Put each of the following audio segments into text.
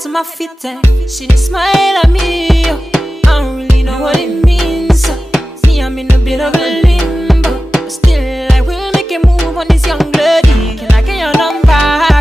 to my feet and she didn't smile at me. I don't really know what it means. Me, I'm in a bit of a limbo. But still, I will make a move on this young lady. Can I get your number,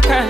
girl?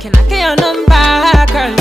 Can I get your number, girl?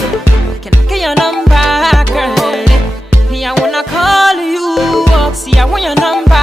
Can I get your number, girl? Me, I wanna call you. See, I want your number,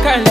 girl.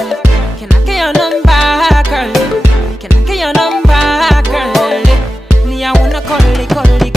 Can I get your number, girl? Can I get your number, girl? Me, I wanna call it, call it.